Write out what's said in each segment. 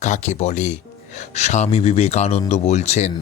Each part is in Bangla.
কাকে বলে? স্বামী বিবেকানন্দ বলছেন,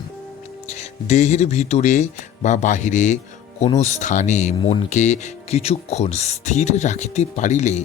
দেহের ভিতরে বা বাহিরে কোনো স্থানে মনকে কিছুক্ষণ স্থির রাখিতে পারিলে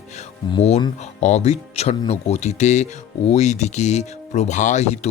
মন অবিচ্ছন্ন গতিতে ওই দিকে প্রবাহিত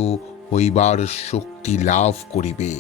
হইবার শক্তি লাভ করিবে।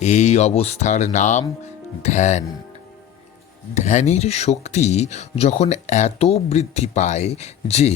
এই অবস্থার নাম ধ্যান। ধ্যানের শক্তি যখন এত বৃদ্ধি পায় যে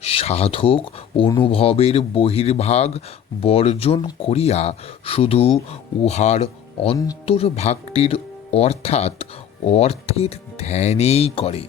সাধক অনুভবের বহির্ভাগ বর্জন করিয়া শুধু উহার অন্তর্ভাগটির অর্থাৎ অর্থের ধ্যানেই করে।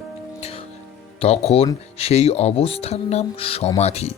তখন সেই অবস্থার নাম সমাধি।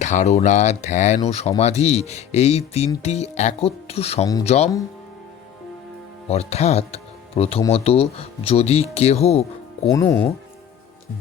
ধারণা, ধ্যান ও সমাধি এই তিনটি একত্র সংযম। অর্থাৎ প্রথমত যদি কেহ কোনো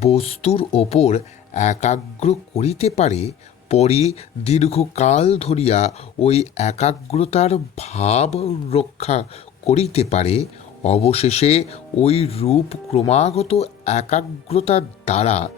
বস্তুর ওপর একাগ্র করিতে পারে পরে দীর্ঘকাল ধরিয়া ওই একাগ্রতার ভাব রক্ষা করিতে পারে। অবশেষে ওই রূপ ক্রমাগত একাগ্রতার দ্বারা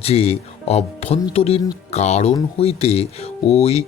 যে অভ্যন্তরীণ কারণ হইতে ওই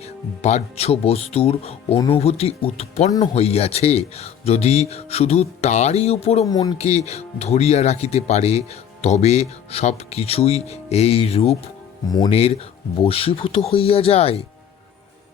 বাহ্য বস্তুর অনুভূতি উৎপন্ন হইয়াছে, যদি শুধু তারই উপর মনকে ধরিয়া রাখিতে পারে তবে সব কিছুই এই রূপ মনের বশীভূত হইয়া যায়।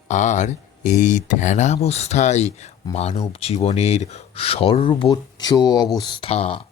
আর এই ধ্যানাবস্থায় মানব জীবনের সর্বোচ্চ অবস্থা।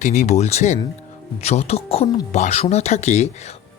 তিনি বলছেন, যতক্ষণ বাসনা থাকে,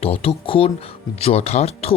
ততক্ষণ যথার্থ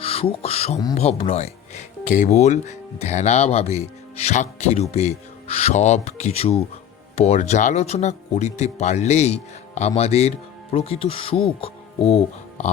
সুখ সম্ভব নয়। কেবল ধ্যানাভাবে, সাক্ষীরূপে সব কিছু পর্যালোচনা করিতে পারলেই আমাদের প্রকৃত সুখ ও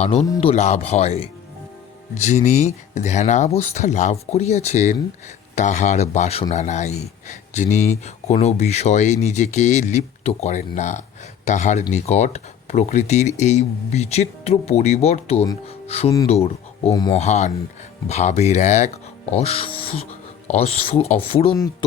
আনন্দ লাভ হয়। যিনি ধ্যানাবস্থা লাভ করিয়াছেন, তাহার বাসনা নাই। যিনি কোনো বিষয়ে নিজেকে লিপ্ত করেন না, তাহার নিকট প্রকৃতির এই বিচিত্র পরিবর্তন সুন্দর ও মহান, ভাবের এক অস্ফু অস্ফু, অফুরন্ত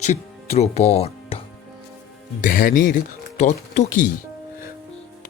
চিত্রপট। ধ্যানের তত্ত্ব কি?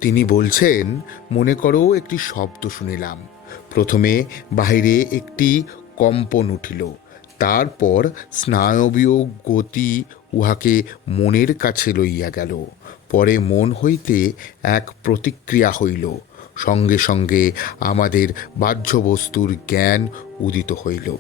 তিনি বলছেন, মনে করো একটি শব্দ শুনিলাম। প্রথমে বাহিরে একটি কম্পন উঠিল। তারপর স্নায়বীয় গতি উহাকে মনের কাছে লইয়া গেল। পরে মন হইতে এক প্রতিক্রিয়া হইল। সঙ্গে সঙ্গে আমাদের বাহ্যবস্তুর জ্ঞান উদিত হইল।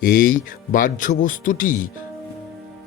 এই বাহ্যবস্তুটি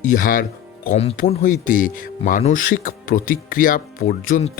ইহার কম্পন হইতে মানসিক প্রতিক্রিয়া পর্যন্ত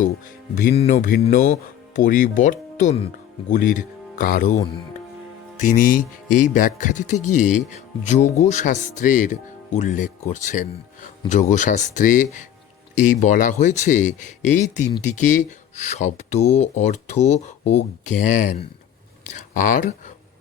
ভিন্ন ভিন্ন পরিবর্তনগুলির কারণ। তিনি এই ব্যাখ্যা দিতে গিয়ে যোগশাস্ত্রের উল্লেখ করছেন। যোগশাস্ত্রে এই বলা হয়েছে, এই তিনটিকে শব্দ, অর্থ ও জ্ঞান। আর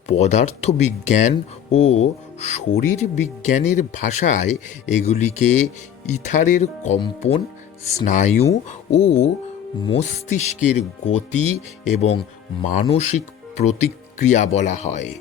পদার্থ বিজ্ঞান ও শরীর বিজ্ঞানের ভাষায় এগুলিকে ইথারের কম্পন, স্নায়ু ও মস্তিষ্কের গতি এবং মানসিক প্রতিক্রিয়া বলা হয়।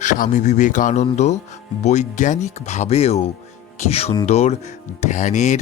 স্বামী বিবেকানন্দ বৈজ্ঞানিকভাবেও কি সুন্দর ধ্যানের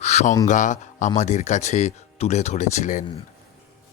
সংজ্ঞা আমাদের কাছে তুলে ধরেছিলেন।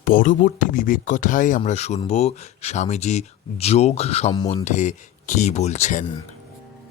পরবর্তী বিবেক কথায় আমরা শুনব স্বামীজি যোগ সম্বন্ধে কি বলছেন।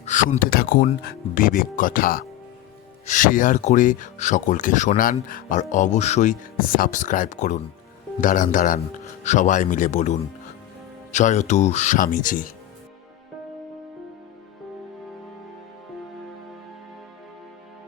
শুনতে থাকুন বিবেক কথা শেয়ার করে সকলকে শোনান আর অবশ্যই সাবস্ক্রাইব করুন। দাঁড়ান দাঁড়ান, সবাই মিলে বলুন, জয়তু স্বামীজি।